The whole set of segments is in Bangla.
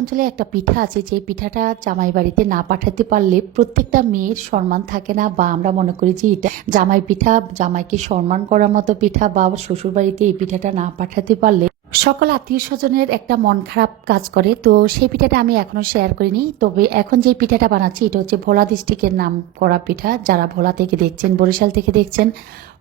অঞ্চলে একটা পিঠা আছে, যে পিঠাটা জামাই বাড়িতে না পাঠাতে পারলে প্রত্যেকটা মেয়ের সম্মান থাকে না, বা আমরা মনে করি যে এটা জামাই পিঠা, জামাইকে সম্মান করার মতো পিঠা, বা শ্বশুর বাড়িতে এই পিঠাটা না পাঠাতে পারলে সকল আত্মীয় স্বজনের একটা মন খারাপ কাজ করে। তো সেই পিঠাটা আমি এখনও শেয়ার করিনি। তবে এখন যে পিঠাটা বানাচ্ছি, এটা হচ্ছে ভোলা ডিস্ট্রিক্টের নাম করা পিঠা। যারা ভোলা থেকে দেখছেন, বরিশাল থেকে দেখছেন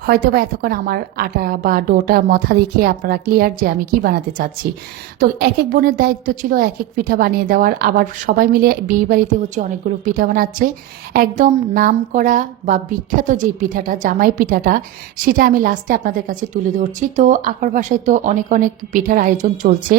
হয়তো বা এতক্ষণ আমার আটা বা ডোটা মথা দেখে আপনারা ক্লিয়ার যে আমি কি বানাতে চাচ্ছি। তো এক এক বোনের দায়িত্ব ছিল, এক এক পিঠা বানিয়ে দেওয়ার। আবার সবাই মিলে বিয়ে বাড়িতে হচ্ছে অনেকগুলো পিঠা বানাচ্ছে। একদম নাম করা বা বিখ্যাত যে পিঠাটা, জামাই পিঠাটা, সেটা আমি লাস্টে আপনাদের কাছে তুলে ধরছি। তো আপার বাসায় তো অনেক অনেক পিঠার আয়োজন চলছে।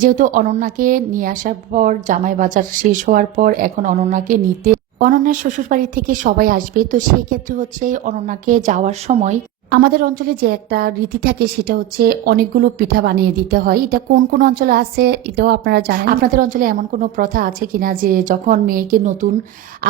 যেহেতু অনন্যাকে নিয়ে আসার পর, জামাই বাজার শেষ হওয়ার পর, এখন অনন্যাকে নিতে অনন্যার শ্বশুরবাড়ি থেকে সবাই আসবে তো সেই ক্ষেত্রে হচ্ছে অনন্যাকে যাওয়ার সময় আমাদের অঞ্চলে যে একটা রীতি থাকে সেটা হচ্ছে অনেকগুলো পিঠা বানিয়ে দিতে হয়। এটা কোন কোন অঞ্চলে আছে এটাও আপনারা জানেন। আপনাদের অঞ্চলে এমন কোনো প্রথা আছে কিনা যে যখন মেয়েকে নতুন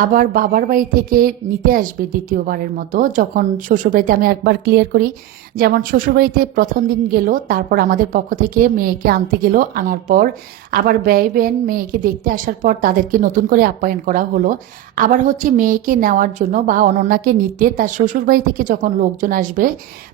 আবার বাবার বাড়ি থেকে নিতে আসবে দ্বিতীয়বারের মতো, যখন শ্বশুরবাড়িতে আমি একবার ক্লিয়ার করি, যেমন শ্বশুরবাড়িতে প্রথম দিন গেল, তারপর আমাদের পক্ষ থেকে মেয়েকে আনতে গেল, আনার পর আবার ব্যয় বেন মেয়েকে দেখতে আসার পর তাদেরকে নতুন করে আপ্যায়ন করা হলো। আবার হচ্ছে মেয়েকে নেওয়ার জন্য বা অনন্যাকে নিতে তার শ্বশুরবাড়ি থেকে যখন লোকজন আসবে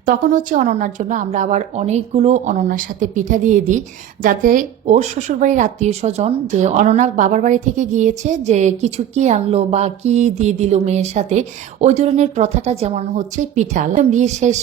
তখন হচ্ছে অনন্যার জন্য আমরা আবার অনেকগুলো অনন্যার সাথে পিঠা দিয়ে দিই, যাতে ওর শ্বশুরবাড়ির আত্মীয় স্বজন যে অনন্যার বাবার বাড়ি থেকে গিয়েছে যে কিছু কি আনলো বা কি দিয়ে দিল মেয়ের সাথে, ওই ধরনের প্রথাটা যেমন হচ্ছে পিঠা। বিয়ে শেষ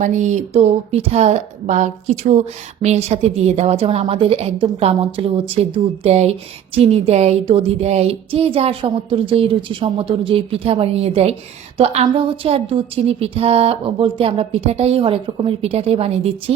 মানে তো পিঠা বা কিছু মেয়ের সাথে দিয়ে দেওয়া, যেমন আমাদের একদম গ্রাম অঞ্চলে হচ্ছে দুধ দেয়, চিনি দেয়, দধি দেয়, যে যার সম্মত অনুযায়ী রুচি সম্মত অনুযায়ী পিঠা বানিয়ে দেয়। তো আমরা হচ্ছে আর দুধ, চিনি, পিঠা বলতে আমরা পিঠাটাই, হরেক রকমের পিঠাটাই বানিয়ে দিচ্ছি।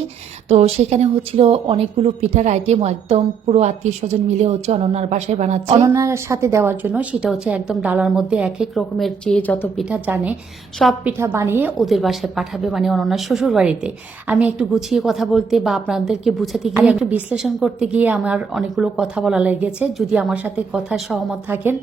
তো সেখানে হচ্ছিল অনেকগুলো পিঠার আইটেম একদম পুরো আত্মীয় স্বজন মিলে হচ্ছে অনন্যার বাসায় বানাচ্ছে। অনন্যার সাথে দেওয়ার জন্য সেটা হচ্ছে একদম ডালার মধ্যে এক এক রকমের যে যত পিঠা জানে, সব পিঠা বানিয়ে ওদের বাসায় পাঠাবে। মানে অনন্যার শ্বশুর বাড়িতে আমি একটু গুছিয়ে কথা বলতে বা আপনাদেরকে বুঝাতে গিয়ে একটু বিশ্লেষণ করতে গিয়ে আমার অনেকগুলো কথা বলা লেগেছে। যদি আমার সাথে কথা সহমত থাকেন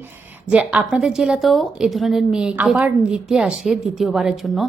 যে আপনাদের জেলাতেও এ ধরনের মেয়ে আবার নিতে আসে দ্বিতীয়বারের জন্য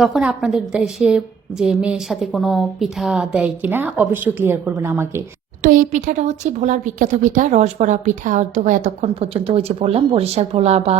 তখন আপনাদের দেশে যে মেয়ের সাথে কোনো পিঠা দেয় কিনা অবশ্যই ক্লিয়ার করবেন আমাকে। তো এই পিঠাটা হচ্ছে ভোলার বিখ্যাত পিঠা, রসবড়া পিঠা। হয়তো বা এতক্ষণ পর্যন্ত ওই যে বললাম, বরিশাল ভোলা বা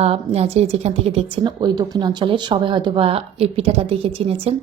যে যেখান থেকে দেখছেন ওই দক্ষিণ অঞ্চলের সবাই হয়তো বা এই পিঠাটা দেখে চিনেছেন।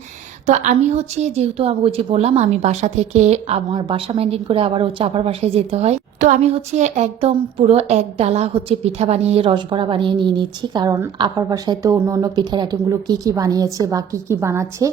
তো আমি হচ্ছে যেহেতু ওই যে বললাম, আমি বাসা থেকে আমার বাসা মেনটেন করে আবার হচ্ছে আবার বাসায় যেতে হয়। তো আমি হচ্ছে একদম পুরো এক ডালা হচ্ছে পিঠা বানিয়ে রসবড়া বানিয়ে নিয়ে নিচ্ছি। কারণ আপার বাসায় তো অন্য অন্য পিঠার আইটেমগুলো কী কী বানিয়েছে বা কী কী বানাচ্ছে,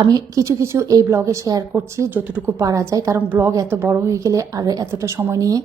আমি কিছু কিছু এই ব্লগে শেয়ার করছি যতটুকু পারা যায়। কারণ ব্লগ এত বড় হয়ে গেলে আর এতটা সময় নিয়ে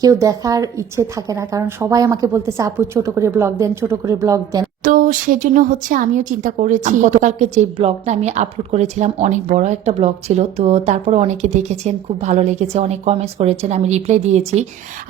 কেউ দেখার ইচ্ছে থাকে না। কারণ সবাই আমাকে বলতেছে, আপু, ছোট করে ব্লগ দেন, ছোট করে ব্লগ দেন। তো সেজন্য হচ্ছে আমিও চিন্তা করেছি। গতকালকে যে ব্লগটা আমি আপলোড করেছিলাম, অনেক বড় একটা ব্লগ ছিল। তো তারপরে অনেকে দেখেছেন, খুব ভালো লেগেছে, অনেক কমেন্টস করেছেন, আমি রিপ্লাই দিয়েছি।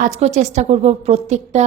আজকেও চেষ্টা করব প্রত্যেকটা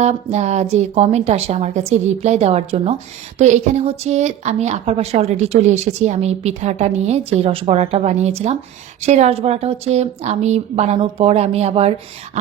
যে কমেন্ট আসে আমার কাছে রিপ্লাই দেওয়ার জন্য। তো এখানে হচ্ছে আমি আপার বাসে অলরেডি চলে এসেছি। আমি পিঠাটা নিয়ে যে রসবড়াটা বানিয়েছিলাম, সেই রসবড়াটা হচ্ছে আমি বানানোর পর আমি আবার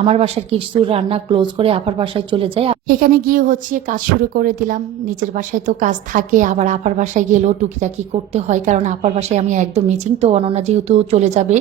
আমার বাসার কিছু রান্না ক্লোজ করে আপার বাসায় চলে যাই। এখানে গিয়ে হচ্ছে কাজ শুরু করে দিলাম। নিজের বাসায় তো কাজ থাকে, আবার আপার বাসায় গেলেও টুকিটাকি করতে হয়, কারণ আপার বাসায় আমি একদম মিচিং, তো অননা যেহেতু চলে যাবে,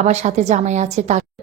আবার সাথে জামাই আছে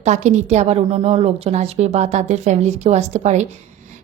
তাকে নিতে আবার অন্য লোকজন আসবে বা তাদের ফ্যামিলির কেউ আসতে পারে।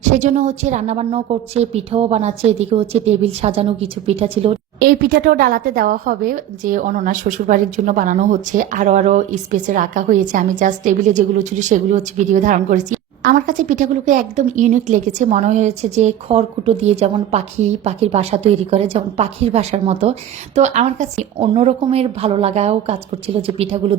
সেই জন্য হচ্ছে রান্নাবান্নাও করছে, পিঠাও বানাচ্ছে, এদিকে হচ্ছে টেবিল সাজানো কিছু পিঠা ছিল। এই পিঠাটাও ডালাতে দেওয়া হবে, যে অনন্যা শ্বশুরবাড়ির জন্য বানানো হচ্ছে। আরও আরও স্পেসে রাখা হয়েছে। আমি জাস্ট টেবিলে যেগুলো ছিল সেগুলো হচ্ছে ভিডিও ধারণ করেছি। আমার কাছে পিঠাগুলোকে একদম ইউনিক লেগেছে। মনে হয়েছে যে খড়কুটো দিয়ে যেমন পাখি, পাখির বাসা তৈরি করে, যেমন পাখির বাসার মতো। তো আমার কাছে অন্য রকমের ভালো লাগাও কাজ করছিল যে পিঠাগুলো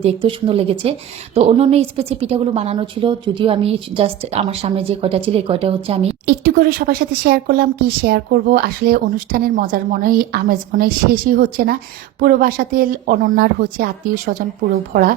দেখতেও সুন্দর লেগেছে। তো অন্য অন্য স্পেসে পিঠাগুলো বানানো ছিল, যদিও আমি জাস্ট আমার সামনে যে কয়টা ছিল, এই কয়টা হচ্ছে আমি একটু করে সবার সাথে শেয়ার করলাম, কি শেয়ার করব? আসলে অনুষ্ঠানের মজার মনেই, আমেজ মনে হয় শেষই হচ্ছে না। পুরো বাসাতে অনন্যার হচ্ছে আত্মীয় স্বজন পুরো ভরা।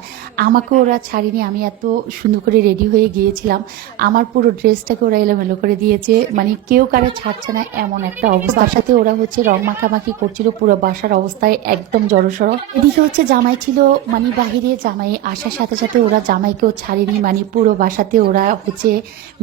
আমাকে ওরা ছাড়িনি, আমি এত সুন্দর করে রেডি হয়ে গিয়েছিলাম। আমার পুরো ড্রেসটাকে ওরা এলোমেলো করে দিয়েছে। মানে কেউ কারও ছাড়ছে না, এমন একটা অবস্থা। বাসাতে ওরা হচ্ছে রং মাখামাখি করছিল, পুরো বাসার অবস্থায় একদম জড়সড়। এদিকে হচ্ছে জামাই ছিল মানে বাহিরে জামাই আসার সাথে সাথে ওরা জামাইকেও ছাড়েনি। মানে পুরো বাসাতে ওরা হচ্ছে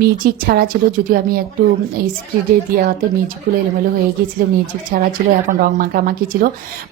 মিউজিক ছাড়া ছিল, যদিও আমি একটু স্পিডে দেওয়াতে মিউজিকগুলো এলোমেলো হয়ে গিয়েছিল, মিউজিক ছাড়া ছিল, এখন রং মাখামাখি ছিল।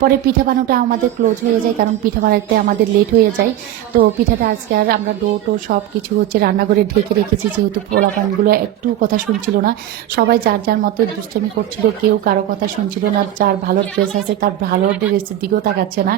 পরে পিঠা বানানোটা আমাদের ক্লোজ হয়ে যায়, কারণ পিঠা বানাতে আমাদের লেট হয়ে যায়। তো পিঠাটা আজকে আর আমরা ডো টো সব কিছু হচ্ছে রান্নাঘরে ঢেকে রেখেছি যেহেতু পোলাপানগুলো একটু কথা শুনছিল না, সবাই যার যার মতো দুষ্টামি করছিল, কেউ কারও কথা শুনছিল না, যার ভালো ড্রেস আছে তার ভালো ড্রেসের দিকেও তাকাচ্ছে না।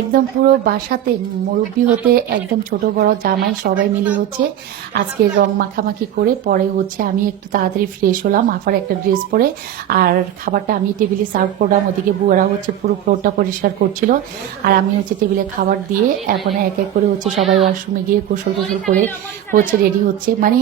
একদম পুরো বাসাতে মুরব্বী হতে একদম ছোট বড় জামাই সবাই মিলে হচ্ছে আজকে রং মাখামাখি করে, পরে হচ্ছে আমি একটু তাড়াতাড়ি ফ্রেশ হলাম, আফার একটা ড্রেস পরে, আর খাবারটা আমি টেবিলে সার্ভ করলাম, ওদিকে বুয়ারা হচ্ছে পুরো ফ্লোরটা পরিষ্কার করছিল, আর আমি হচ্ছে টেবিলে খাবার দিয়ে, এখন এক এক করে হচ্ছে সবাই ওয়াশরুমে গিয়ে গোসল গোসল করে হচ্ছে রেডি হচ্ছে। মানে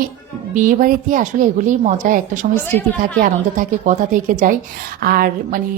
বিয়ে বাড়িতে আসলে এগুলোই মজা, একটা সময় স্মৃতি থাকে, আনন্দ থাকে, কথা থেকে যায়। আর মানে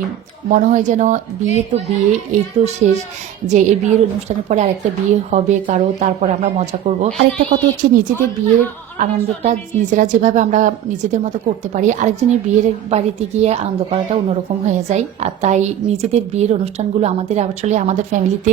মনে হয় যেন বিয়ে তো বিয়ে, এই তো শেষ, যে এই বিয়ের অনুষ্ঠানের পরে আরেকটা বিয়ে হবে কারও, তারপর আমরা মজা করব। আরেকটা কথা হচ্ছে, নিজেদের বিয়ের আনন্দটা নিজেরা যেভাবে আমরা নিজেদের মতো করতে পারি, আরেকজনের বিয়ের বাড়িতে গিয়ে আনন্দ করাটা অন্যরকম হয়ে যায়। আর তাই নিজেদের বিয়ের অনুষ্ঠানগুলো আমাদের আসলে আমাদের ফ্যামিলিতে,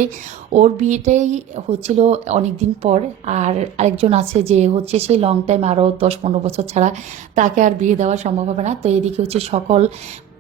ওর বিয়েটাই হচ্ছিল অনেক দিন পর। আর আরেকজন আছে যে হচ্ছে সেই লং টাইম আরও দশ পনেরো বছর ছাড়া তাকে আর বিয়ে দেওয়া সম্ভব হবে না। তো এদিকে হচ্ছে সকল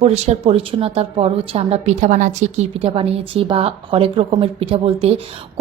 পরিষ্কার পরিচ্ছন্নতার পর হচ্ছে আমরা পিঠা বানাচ্ছি, কী পিঠা বানিয়েছি বা হরেক রকমের পিঠা বলতে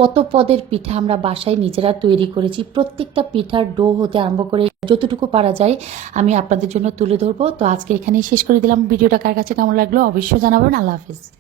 কত পদের পিঠা আমরা বাসায় নিজেরা তৈরি করেছি। প্রত্যেকটা পিঠার ডো হতে আরম্ভ করে যতটুকু পারা যায় আমি আপনাদের জন্য তুলে ধরবো। তো আজকে এখানেই শেষ করে দিলাম। ভিডিওটা কার কাছে কেমন লাগল অবশ্যই জানাবেন। আল্লাহ হাফিজ।